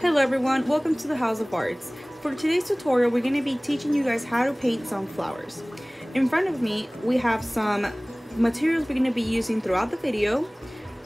Hello everyone, welcome to the House of Arts. For today's tutorial, we're going to be teaching you guys how to paint some flowers. In front of me, we have some materials we're going to be using throughout the video.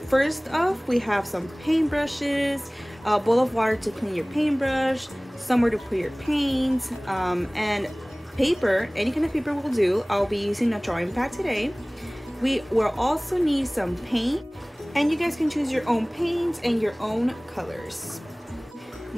First off, we have some paintbrushes, a bowl of water to clean your paintbrush, somewhere to put your paint, um, and paper, any kind of paper will do. I'll be using a drawing pad today. We will also need some paint, and you guys can choose your own paints and your own colors.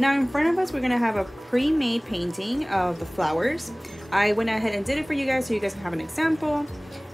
Now in front of us, we're gonna have a pre-made painting of the flowers. I went ahead and did it for you guys so you guys can have an example.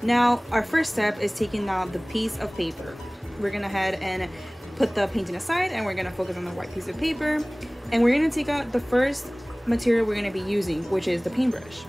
Now, our first step is taking out the piece of paper. We're gonna head and put the painting aside and we're gonna focus on the white piece of paper. And we're gonna take out the first material we're gonna be using, which is the paintbrush.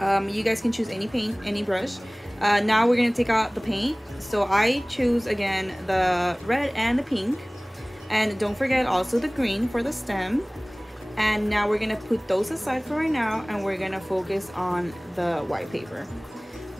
Um, you guys can choose any paint, any brush. Uh, now we're gonna take out the paint. So I choose again the red and the pink. And don't forget also the green for the stem. And now we're gonna put those aside for right now and we're gonna focus on the white paper.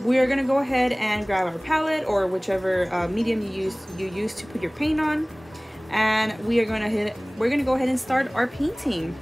We are gonna go ahead and grab our palette or whichever uh, medium you use you use to put your paint on. And we are gonna hit we're gonna go ahead and start our painting.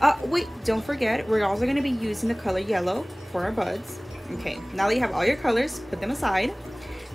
Uh, wait, don't forget, we're also gonna be using the color yellow for our buds. Okay, now that you have all your colors, put them aside.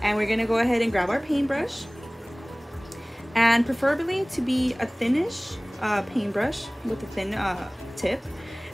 And we're gonna go ahead and grab our paintbrush. And preferably to be a thinnish uh, paintbrush with a thin uh, tip.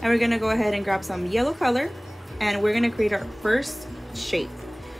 And we're gonna go ahead and grab some yellow color and we're gonna create our first shape.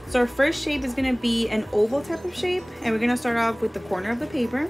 So our first shape is gonna be an oval type of shape and we're gonna start off with the corner of the paper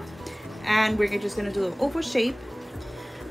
and we're just gonna do an oval shape.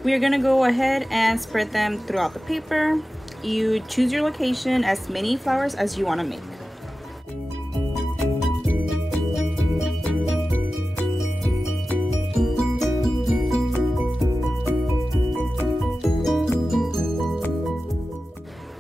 We are gonna go ahead and spread them throughout the paper. You choose your location as many flowers as you wanna make.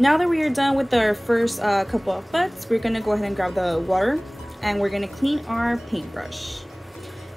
Now that we are done with our first uh, couple of buds, we're gonna go ahead and grab the water and we're gonna clean our paintbrush.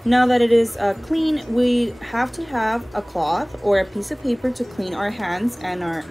Now that it is uh, clean, we have to have a cloth or a piece of paper to clean our hands and our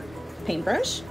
paintbrush.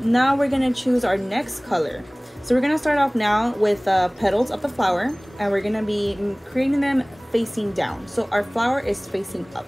Now we're gonna choose our next color. So we're gonna start off now with the petals of the flower and we're gonna be creating them facing down. So our flower is facing up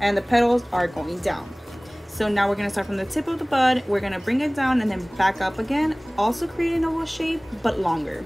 and the petals are going down. So now we're gonna start from the tip of the bud, we're gonna bring it down and then back up again, also creating a oval shape, but longer.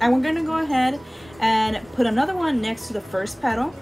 And we're gonna go ahead and put another one next to the first petal.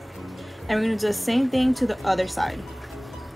And we're gonna do the same thing to the other side.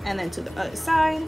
And then to the other side.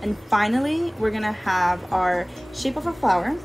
And finally, we're gonna have our shape of a flower.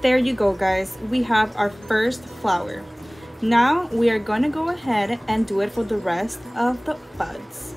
There you go, guys. We have our first flower. Now we are gonna go ahead and do it for the rest of the buds.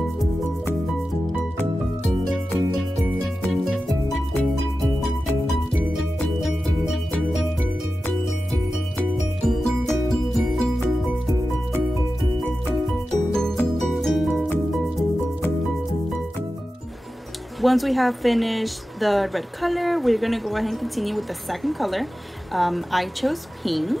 Once we have finished the red color we're gonna go ahead and continue with the second color. Um, I chose pink.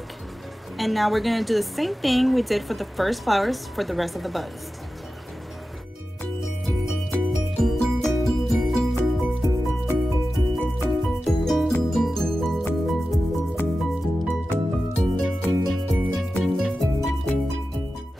And now we're gonna do the same thing we did for the first flowers for the rest of the buds.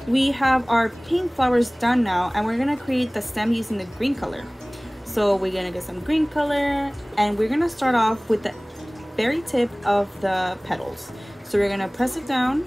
We have our pink flowers done now and we're gonna create the stem using the green color so we're gonna get some green color and we're gonna start off with the very tip of the petals. So we're gonna press it down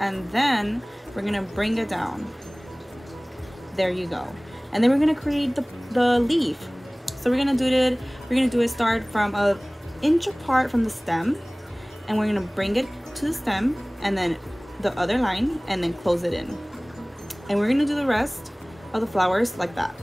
and then we're gonna bring it down. There you go. And then we're gonna create the, the leaf. So we're gonna do it, we're gonna do it start from a inch apart from the stem and we're gonna bring it to the stem and then the other line and then close it in. And we're gonna do the rest of the flowers like that.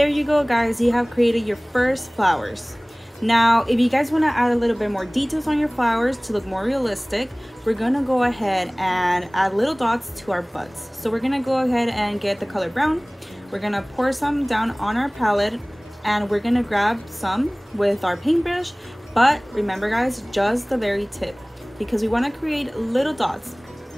there you go guys. You have created your first flowers. Now if you guys want to add a little bit more details on your flowers to look more realistic we're gonna go ahead and add little dots to our buds. So we're gonna go ahead and get the color brown. We're gonna pour some down on our palette and we're gonna grab some with our paintbrush. But remember guys just the very tip because we want to create little dots.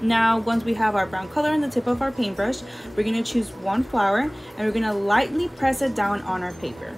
Now, once we have our brown color in the tip of our paintbrush, we're going to choose one flower and we're going to lightly press it down on our paper.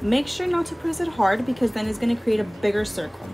Make sure not to press it hard because then it's going to create a bigger circle.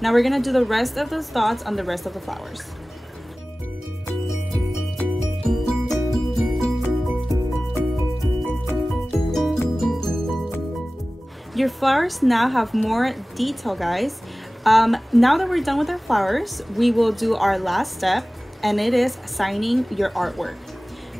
Now we're going to do the rest of those dots on the rest of the flowers. Your flowers now have more detail guys. Um, now that we're done with our flowers, we will do our last step and it is signing your artwork.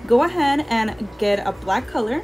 Go ahead and get a black color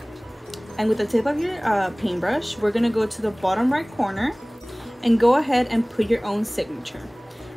and with the tip of your uh, paintbrush, we're gonna go to the bottom right corner and go ahead and put your own signature.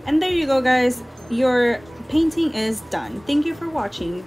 And there you go guys, your painting is done. Thank you for watching.